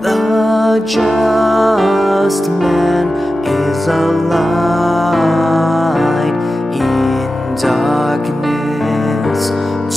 The just man is a light in darkness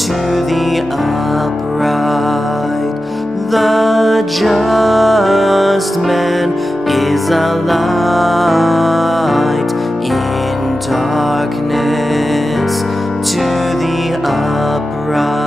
to the upright. The just man is a light in darkness to the upright.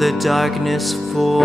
The darkness for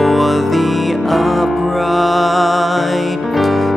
the upright.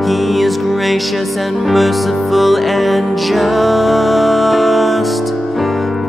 He is gracious and merciful and just.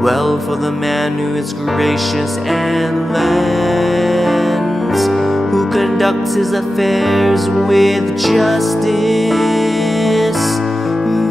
Well for the man who is gracious and lends, who conducts his affairs with justice.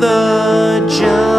The just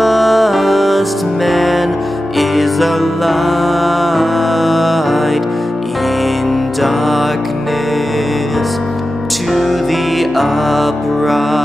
upright.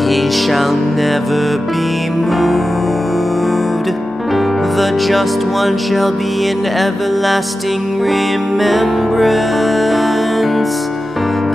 He shall never be moved. The just one shall be in everlasting remembrance.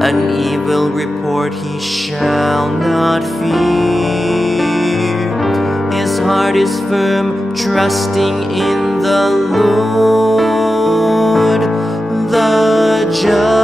An evil report he shall not fear. His heart is firm, trusting in the Lord. The just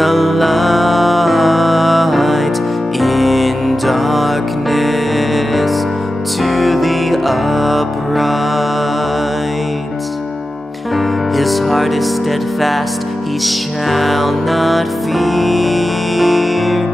is a light in darkness to the upright. His heart is steadfast, he shall not fear.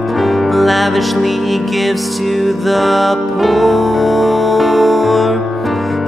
Lavishly he gives to the poor.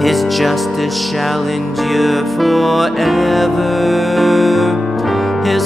His justice shall endure forever.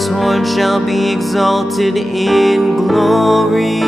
His horn shall be exalted in glory.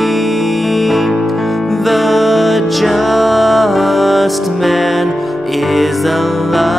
The just man is a light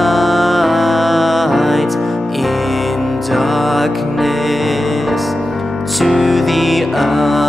in darkness to the upright.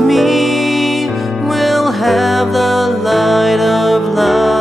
me will have the light of love.